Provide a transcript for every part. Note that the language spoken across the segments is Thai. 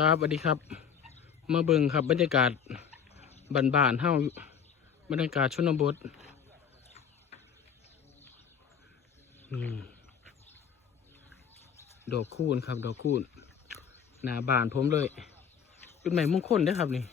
ครับสวัสดีครับ มาเบิ่งครับบรรยากาศบ้านๆเฮาบรรยากาศชนบทนี่ดอกคูณครับ ดอกคูณหน้าบ้านผมเลยเป็นไม้มงคลเด้ครับนี่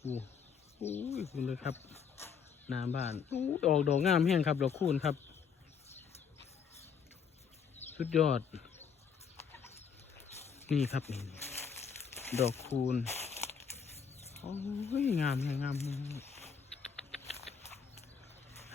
โอ้โอ้ยคุณเลยครับหน้าบ้านโอ้ออกดอกงามแห้งครับ ดอกคูณครับ สุดยอด นี่ครับนี่ดอกคูณโอ้ยงามงามงาม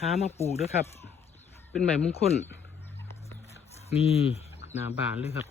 หามาปลูกด้วยครับ เป็นใบมงคลนี่หนาบานเลยครับ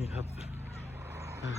นี่ครับอ่า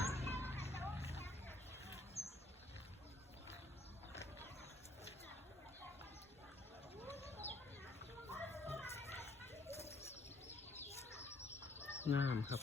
งามครับ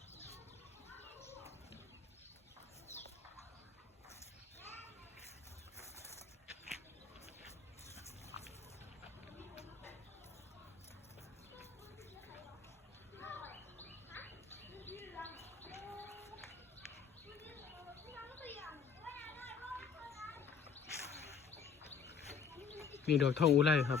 นี่ดอกทองอุไรครับ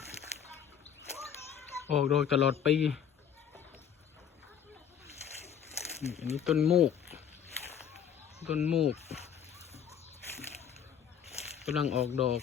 ออกดอกตลอดปี อันนี้ต้นมูก ต้นมูกกำลังออกดอก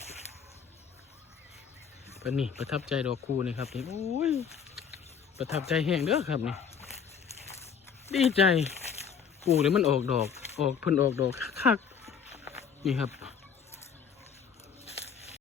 เป็นนี่ประทับใจดอกคูนี่ครับนี่โอ้ยประทับใจแห้งเด้อครับนี่ดีใจปลูกเดี๋ยวมันออกดอก ออกเพิ่นออกดอกคักนี่ครับ